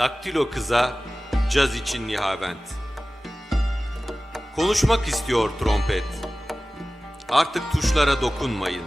Daktilo kıza caz için Nihavent. Konuşmak istiyor trompet. Artık tuşlara dokunmayın.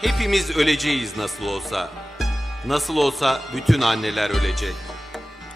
Hepimiz öleceğiz nasıl olsa. Nasıl olsa bütün anneler ölecek.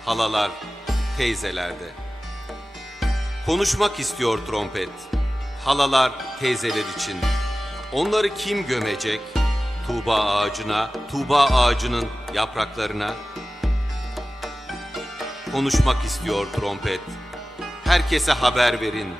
Halalar, teyzeler de. Konuşmak istiyor trompet. Halalar, teyzeler için. Onları kim gömecek? Tuğba ağacına, Tuğba ağacının yapraklarına. Konuşmak istiyor trompet. Herkese haber verin.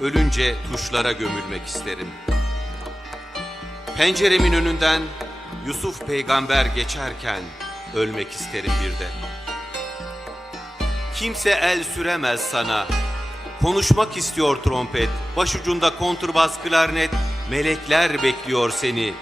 Ölünce tuşlara gömülmek isterim. Penceremin önünden Yusuf peygamber geçerken ölmek isterim bir de. Kimse el süremez sana. Konuşmak istiyor trompet. Başucunda kontrbas klarnet. Melekler bekliyor seni.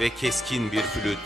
Ve keskin bir flüt.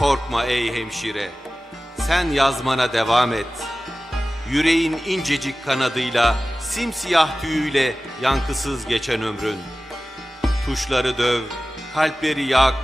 Korkma ey hemşire. Sen yazmana devam et. Yüreğin incecik kanadıyla, simsiyah tüyüyle yankısız geçen ömrün. Tuşları döv, kalpleri yak,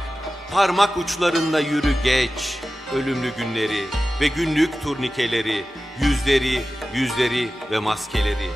parmak uçlarında yürü geç. Ölümlü günleri ve günlük turnikeleri, yüzleri, yüzleri ve maskeleri.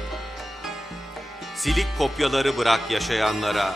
Silik kopyaları bırak yaşayanlara.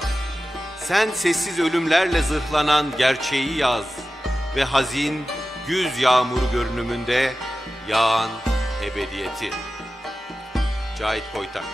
Sen sessiz ölümlerle zırhlanan gerçeği yaz ve hazin güz yağmuru görünümünde yağan ebediyeti. Cahit Koytak